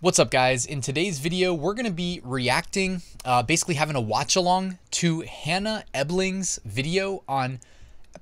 What's up guys? In today's video, we're going to be reacting, uh, basically having a watch along to Hannah Ebeling's video on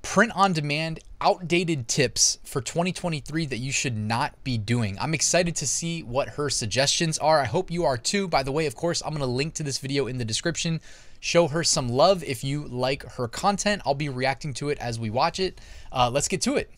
print on demand outdated tips for 2023 that you should not be doing. I'm excited to see what her suggestions are. I hope you are too. By the way, of course, I'm going to link to this video in the description. Show her some love if you like her content. I'll be reacting to it as we watch it. Uh, let's get to it.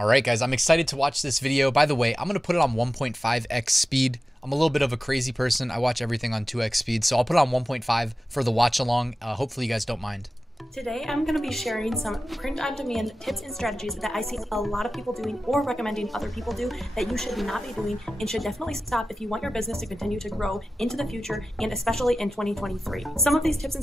All right, guys, I'm excited to watch this video. By the way, I'm to put it on 1.5x speed. I'm a little bit of a crazy person. I watch everything on 2x speed, so I'll put it on 1.5 for the watch along. Uh, hopefully you guys don't mind. Today, I'm going to be sharing some print on demand tips and strategies that I see a lot of people doing or recommending other people do that you should not be doing and should definitely stop if you want your business to continue to grow into the future and especially in 2023. Some of these tips and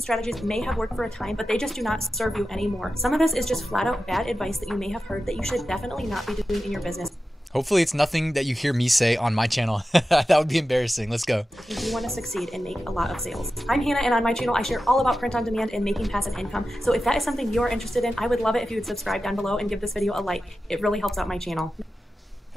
strategies may have worked for a time, but they just do not serve you anymore. Some of this is just flat out bad advice that you may have heard that you should definitely not be doing in your business. Hopefully, it's nothing that you hear me say on my channel. that would be embarrassing. Let's go. If you want to succeed and make a lot of sales. I'm Hannah, and on my channel, I share all about print on demand and making passive income. So if that is something you're interested in, I would love it if you would subscribe down below and give this video a like. It really helps out my channel.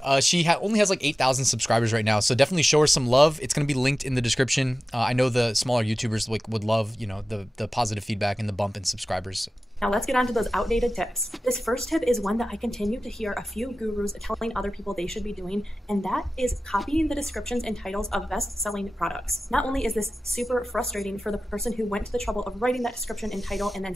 Uh, she ha- only has like 8,000 subscribers right now, so definitely show her some love. It's going to be linked in the description. Uh, I know the smaller YouTubers like would love, you know, the the positive feedback and the bump in subscribers. Now let's get on to those outdated tips. This first tip is one that I continue to hear a few gurus telling other people they should be doing, and that is copying the descriptions and titles of best-selling products. Not only is this super frustrating for the person who went to the trouble of writing that description and title and then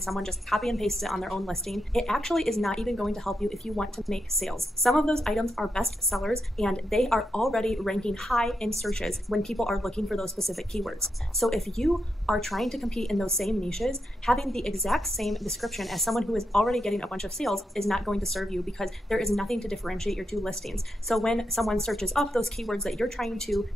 someone just copy and paste it on their own listing, it actually is not even going to help you if you want to make sales. Some of those items are best sellers and they are already ranking high in searches when people are looking for those specific keywords. So if you are trying to compete in those same niches, having the exact same description description as someone who is already getting a bunch of sales is not going to serve you because there is nothing to differentiate your two listings. So when someone searches up those keywords that you're trying to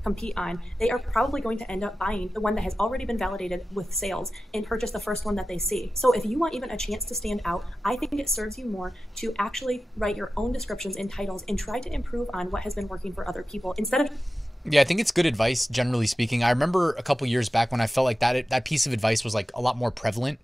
compete on, they are probably going to end up buying the one that has already been validated with sales and purchase the first one that they see. So if you want even a chance to stand out, I think it serves you more to actually write your own descriptions and titles and try to improve on what has been working for other people instead of yeah, I think it's good advice generally speaking. I remember a couple years back when I felt like that that piece of advice was like a lot more prevalent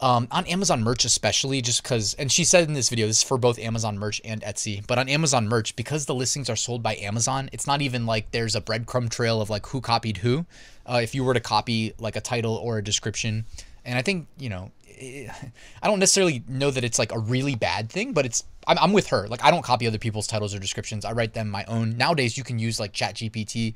um, on Amazon merch, especially just because, and she said in this video, this is for both Amazon merch and Etsy, but on Amazon merch, because the listings are sold by Amazon, it's not even like there's a breadcrumb trail of like who copied who. Uh, if you were to copy like a title or a description, and I think, you know, it, I don't necessarily know that it's like a really bad thing, but it's, I'm, I'm with her. Like, I don't copy other people's titles or descriptions. I write them my own. Nowadays, you can use like ChatGPT,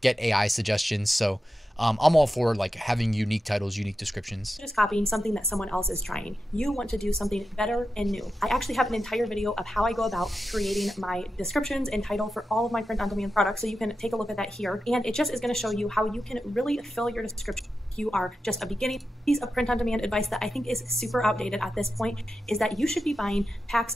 get AI suggestions. So, um, I'm all for like having unique titles, unique descriptions. Just copying something that someone else is trying. You want to do something better and new. I actually have an entire video of how I go about creating my descriptions and title for all of my print on demand products. So you can take a look at that here. And it just is going to show you how you can really fill your description you are just a beginning piece of print on demand advice that I think is super outdated at this point is that you should be buying packs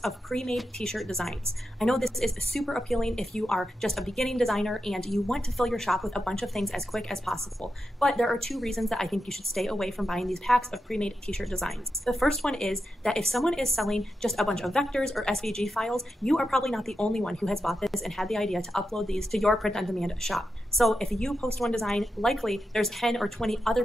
of pre-made t-shirt designs. I know this is super appealing if you are just a beginning designer and you want to fill your shop with a bunch of things as quick as possible. But there are two reasons that I think you should stay away from buying these packs of pre-made t-shirt designs. The first one is that if someone is selling just a bunch of vectors or SVG files, you are probably not the only one who has bought this and had the idea to upload these to your print on demand shop. So if you post one design, likely there's 10 or 20 other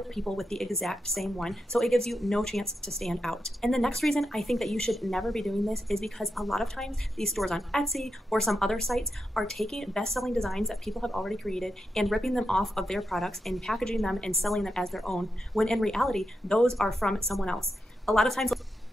people with the exact same one. So it gives you no chance to stand out. And the next reason I think that you should never be doing this is because a lot of times these stores on Etsy or some other sites are taking best-selling designs that people have already created and ripping them off of their products and packaging them and selling them as their own, when in reality, those are from someone else. A lot of times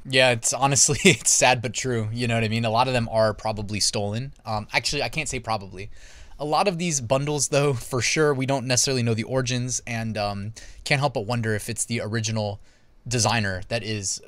yeah, it's honestly it's sad but true. You know what I mean? A lot of them are probably stolen. Um, actually, I can't say probably. A lot of these bundles, though, for sure, we don't necessarily know the origins, and um, can't help but wonder if it's the original designer that is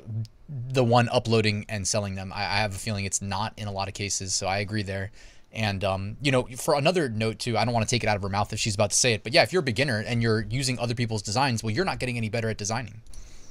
the one uploading and selling them. I, I have a feeling it's not in a lot of cases, so I agree there. And um, you know, for another note too, I don't want to take it out of her mouth if she's about to say it, but yeah, if you're a beginner and you're using other people's designs, well, you're not getting any better at designing.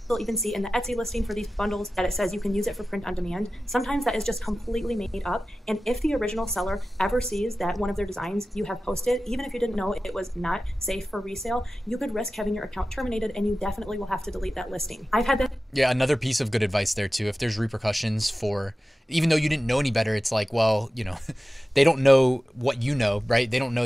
You'll even see in the Etsy listing for these bundles that it says you can use it for print on demand. Sometimes that is just completely made up. And if the original seller ever sees that one of their designs you have posted, even if you didn't know it was not safe for resale, you could risk having your account terminated and you definitely will have to delete that listing. I've had that. Yeah, another piece of good advice there too. If there's repercussions for even though you didn't know any better, it's like, well, you know, they don't know what you know, right? They don't know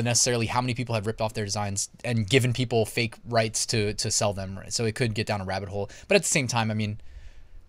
necessarily how many people have ripped off their designs and given people fake rights to to sell them, right? So it could get down a rabbit hole. But at the same time, I mean,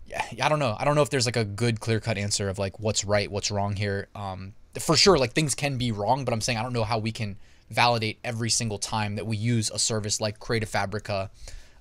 yeah, I don't know. I don't know if there's like a good clear cut answer of like what's right, what's wrong here. Um, for sure, like things can be wrong, but I'm saying I don't know how we can validate every single time that we use a service like Creative Fabrica.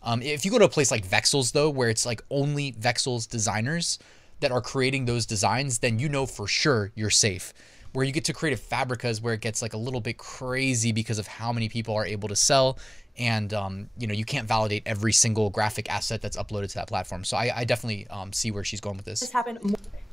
Um, if you go to a place like Vexels, though, where it's like only Vexels designers that are creating those designs, then you know for sure you're safe. Where you get to Creative Fabrica is where it gets like a little bit crazy because of how many people are able to sell, and um, you know you can't validate every single graphic asset that's uploaded to that platform. So I, I definitely um, see where she's going with this. This happened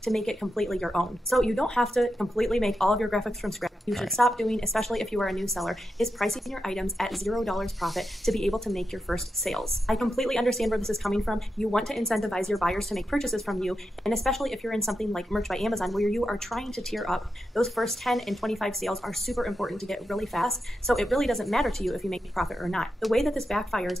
to make it completely your own. So you don't have to completely make all of your graphics from scratch. You should right. stop doing, especially if you are a new seller, is pricing your items at zero dollars profit to be able to make your first sales. I completely understand where this is coming from. You want to incentivize your buyers to make purchases from you, and especially if you're in something like Merch by Amazon where you are trying to tier up, those first 10 and 25 sales are super important to get really fast. So it really doesn't matter to you if you make profit or not. The way that this backfires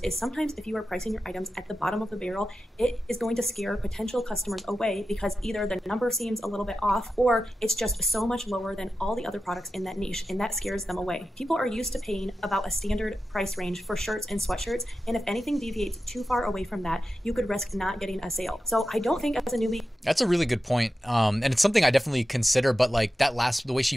is sometimes if you are pricing your items at the bottom of the barrel, it is going to scare potential customers away because either the number seems a little bit off or it's just so much lower than all the other products in that niche and that scares them away. People are used to paying about a standard price range for shirts and sweatshirts and if anything deviates too far away from that, you could risk not getting a sale. So I don't think as a newbie That's a really good point. Um, and it's something I definitely consider but like that last the way she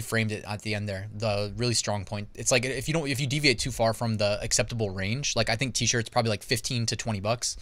framed it at the end there, the really strong point. It's like if you don't if you deviate too far from the acceptable range, like I think t-shirts probably like 15 to 20 bucks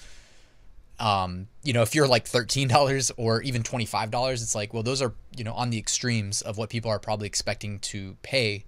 um, you know, if you're like $13 or even $25, it's like, well, those are, you know, on the extremes of what people are probably expecting to pay.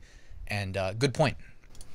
And uh, good point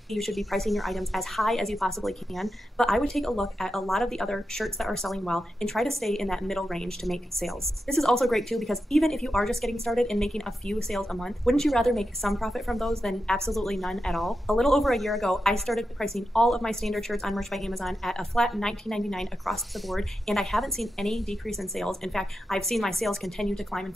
you should be pricing your items as high as you possibly can. But I would take a look at a lot of the other shirts that are selling well and try to stay in that middle range to make sales. This is also great too because even if you are just getting started and making a few sales a month, wouldn't you rather make some profit from those than absolutely none at all? A little over a year ago, I started pricing all of my standard shirts on Merch by Amazon at a flat $19.99 across the board, and I haven't seen any decrease in sales. In fact, I've seen my sales continue to climb and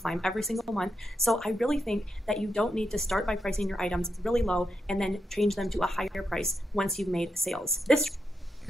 climb every single month. So I really think that you don't need to start by pricing your items really low and then change them to a higher price once you've made sales. This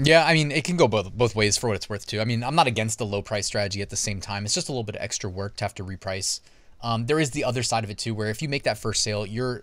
yeah, I mean, it can go both both ways for what it's worth too. I mean, I'm not against the low price strategy at the same time. It's just a little bit of extra work to have to reprice. Um, there is the other side of it too, where if you make that first sale, you're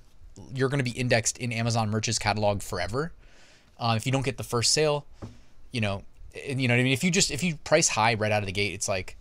you're going to be indexed in Amazon Merch's catalog forever. Uh, if you don't get the first sale, you know, you know what I mean. If you just if you price high right out of the gate, it's like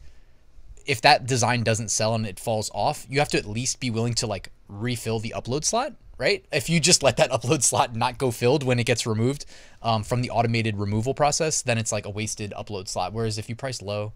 if that design doesn't sell and it falls off, you have to at least be willing to like refill the upload slot right? If you just let that upload slot not go filled when it gets removed um, from the automated removal process, then it's like a wasted upload slot. Whereas if you price low,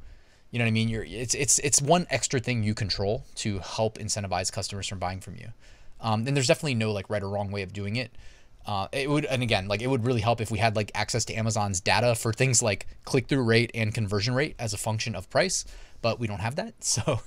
you know what I mean? You're it's it's it's one extra thing you control to help incentivize customers from buying from you. Um, and there's definitely no like right or wrong way of doing it. Uh, it would and again like it would really help if we had like access to Amazon's data for things like click through rate and conversion rate as a function of price, but we don't have that. So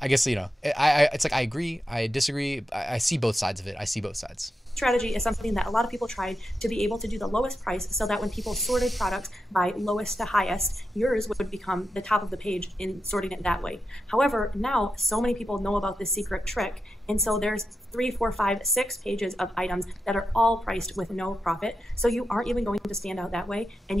I guess you know, I, I it's like I agree, I disagree. I, I see both sides of it. I see both sides strategy is something that a lot of people tried to be able to do the lowest price so that when people sorted products by lowest to highest, yours would become the top of the page in sorting it that way. However, now so many people know about this secret trick and so there's three, four, five, six pages of items that are all priced with no profit. So you aren't even going to stand out that way, and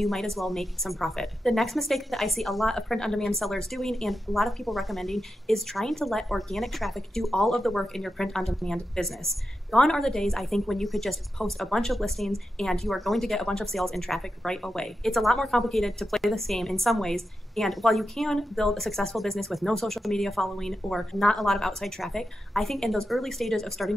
you might as well make some profit. The next mistake that I see a lot of print on demand sellers doing, and a lot of people recommending, is trying to let organic traffic do all of the work in your print on demand business. Gone are the days, I think, when you could just post a bunch of listings and you are going to get a bunch of sales and traffic right away. It's a lot more complicated to play this game in some ways. And while you can build a successful business with no social media following or not a lot of outside traffic, I think in those early stages of starting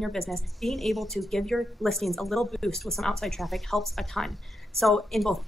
your business, being able to give your listings a little boost with some outside traffic helps a ton. So in both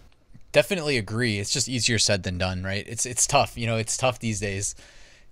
definitely agree. It's just easier said than done, right? It's it's tough. You know, it's tough these days.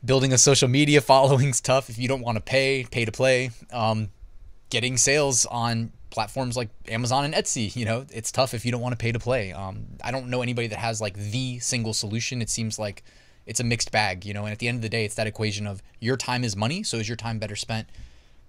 Building a social media following's tough if you don't want to pay, pay to play. Um, getting sales on platforms like Amazon and Etsy, you know, it's tough if you don't want to pay to play. Um, I don't know anybody that has like the single solution. It seems like it's a mixed bag, you know, and at the end of the day, it's that equation of your time is money. So is your time better spent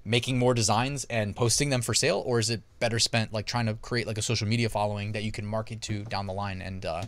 making more designs and posting them for sale, or is it better spent like trying to create like a social media following that you can market to down the line? And uh,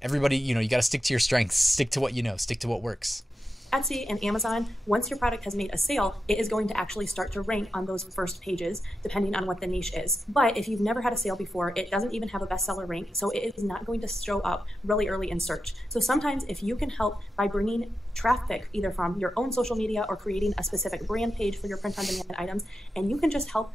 everybody, you know, you got to stick to your strengths, stick to what you know, stick to what works. Etsy and Amazon, once your product has made a sale, it is going to actually start to rank on those first pages, depending on what the niche is. But if you've never had a sale before, it doesn't even have a bestseller rank, so it is not going to show up really early in search. So sometimes if you can help by bringing traffic either from your own social media or creating a specific brand page for your print on demand items, and you can just help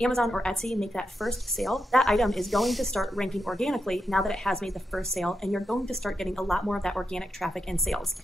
Amazon or Etsy make that first sale, that item is going to start ranking organically now that it has made the first sale, and you're going to start getting a lot more of that organic traffic and sales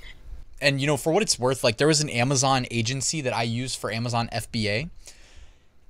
and you know for what it's worth like there was an amazon agency that i used for amazon fba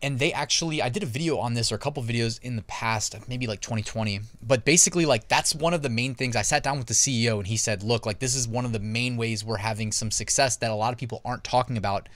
and they actually I did a video on this or a couple videos in the past, maybe like 2020. But basically like that's one of the main things I sat down with the CEO and he said, "Look, like this is one of the main ways we're having some success that a lot of people aren't talking about."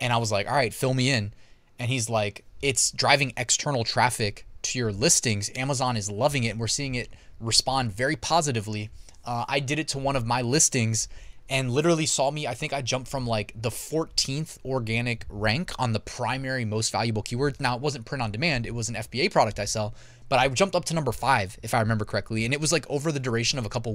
And I was like, "All right, fill me in." And he's like, "It's driving external traffic to your listings. Amazon is loving it and we're seeing it respond very positively." Uh, I did it to one of my listings and literally saw me. I think I jumped from like the 14th organic rank on the primary most valuable keyword. Now, it wasn't print on demand, it was an FBA product I sell, but I jumped up to number five, if I remember correctly. And it was like over the duration of a couple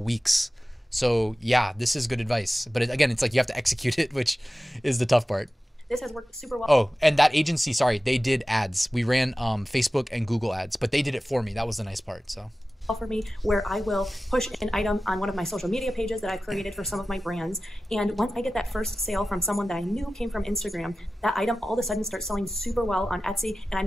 weeks. So, yeah, this is good advice. But it, again, it's like you have to execute it, which is the tough part. This has worked super well. Oh, and that agency, sorry, they did ads. We ran um, Facebook and Google ads, but they did it for me. That was the nice part. So for me where I will push an item on one of my social media pages that I've created for some of my brands. And once I get that first sale from someone that I knew came from Instagram, that item all of a sudden starts selling super well on Etsy. And I'm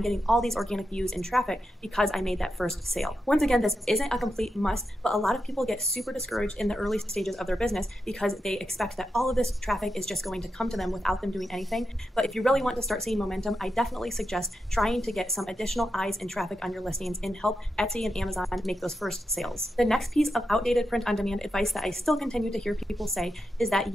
getting all these organic views and traffic because I made that first sale. Once again, this isn't a complete must, but a lot of people get super discouraged in the early stages of their business because they expect that all of this traffic is just going to come to them without them doing anything. But if you really want to start seeing momentum, I definitely suggest trying to get some additional eyes and traffic on your listings and help Etsy and Amazon make those those first sales. The next piece of outdated print on demand advice that I still continue to hear people say is that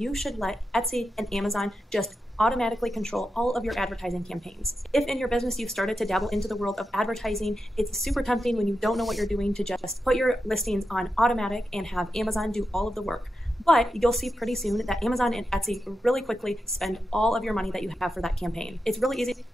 you should let Etsy and Amazon just automatically control all of your advertising campaigns. If in your business you've started to dabble into the world of advertising, it's super tempting when you don't know what you're doing to just put your listings on automatic and have Amazon do all of the work. But you'll see pretty soon that Amazon and Etsy really quickly spend all of your money that you have for that campaign. It's really easy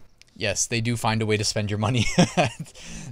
yes, they do find a way to spend your money.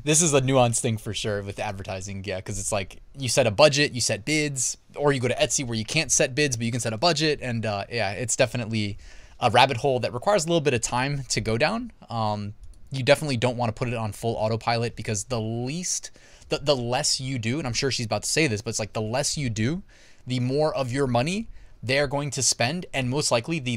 this is a nuanced thing for sure with advertising, yeah, because it's like you set a budget, you set bids, or you go to Etsy where you can't set bids, but you can set a budget, and uh, yeah, it's definitely a rabbit hole that requires a little bit of time to go down. Um, you definitely don't want to put it on full autopilot because the least, the, the less you do, and I'm sure she's about to say this, but it's like the less you do, the more of your money they're going to spend, and most likely the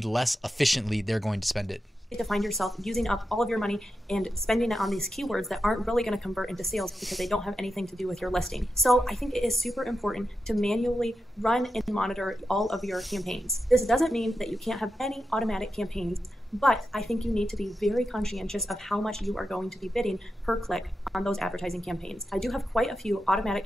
less efficiently they're going to spend it to find yourself using up all of your money and spending it on these keywords that aren't really going to convert into sales because they don't have anything to do with your listing. So I think it is super important to manually run and monitor all of your campaigns. This doesn't mean that you can't have any automatic campaigns but I think you need to be very conscientious of how much you are going to be bidding per click on those advertising campaigns. I do have quite a few automatic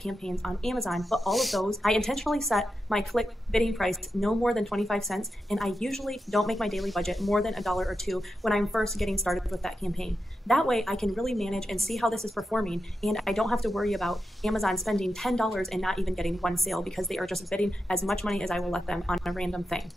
campaigns on Amazon, but all of those, I intentionally set my click bidding price no more than 25 cents, and I usually don't make my daily budget more than a dollar or two when I'm first getting started with that campaign. That way, I can really manage and see how this is performing, and I don't have to worry about Amazon spending $10 and not even getting one sale because they are just bidding as much money as I will let them on a random thing.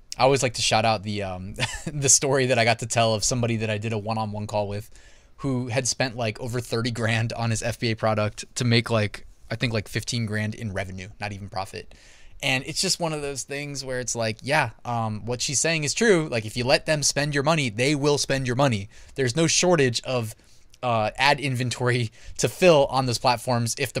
I always like to shout out the um, the story that I got to tell of somebody that I did a one-on-one call with, who had spent like over thirty grand on his FBA product to make like I think like fifteen grand in revenue, not even profit. And it's just one of those things where it's like, yeah, um, what she's saying is true. Like if you let them spend your money, they will spend your money. There's no shortage of uh, ad inventory to fill on those platforms if the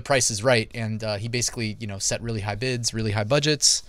price is right. And uh, he basically, you know, set really high bids, really high budgets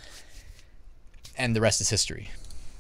and the rest is history.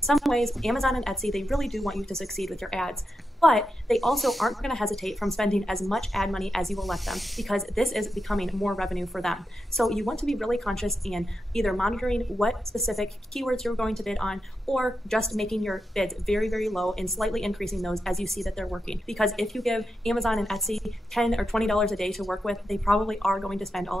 Some ways, Amazon and Etsy, they really do want you to succeed with your ads, but they also aren't going to hesitate from spending as much ad money as you will let them because this is becoming more revenue for them. So you want to be really conscious in either monitoring what specific keywords you're going to bid on or just making your bids very, very low and slightly increasing those as you see that they're working. Because if you give Amazon and Etsy 10 or $20 a day to work with, they probably are going to spend all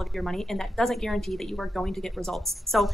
of your money and that doesn't guarantee that you are going to get results. So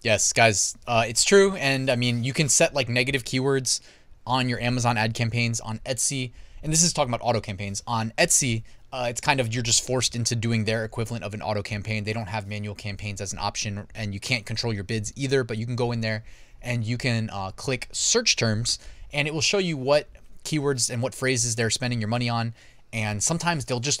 Yes, guys, uh, it's true. And I mean, you can set like negative keywords on your Amazon ad campaigns on Etsy. And this is talking about auto campaigns. On Etsy, uh, it's kind of you're just forced into doing their equivalent of an auto campaign. They don't have manual campaigns as an option, and you can't control your bids either. But you can go in there and you can uh, click search terms, and it will show you what keywords and what phrases they're spending your money on. And sometimes they'll just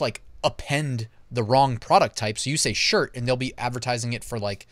like append the wrong product type. So you say shirt, and they'll be advertising it for like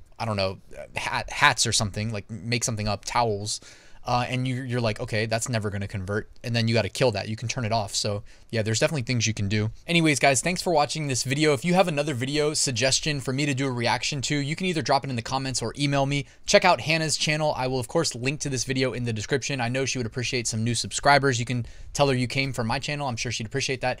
I don't know, hat, hats or something, like make something up, towels. Uh, and you, you're like, okay, that's never going to convert. And then you got to kill that. You can turn it off. So yeah, there's definitely things you can do. Anyways, guys, thanks for watching this video. If you have another video suggestion for me to do a reaction to, you can either drop it in the comments or email me. Check out Hannah's channel. I will, of course, link to this video in the description. I know she would appreciate some new subscribers. You can tell her you came from my channel. I'm sure she'd appreciate that.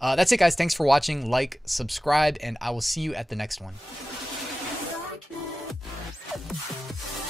Uh, that's it, guys. Thanks for watching. Like, subscribe, and I will see you at the next one. Thank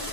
you.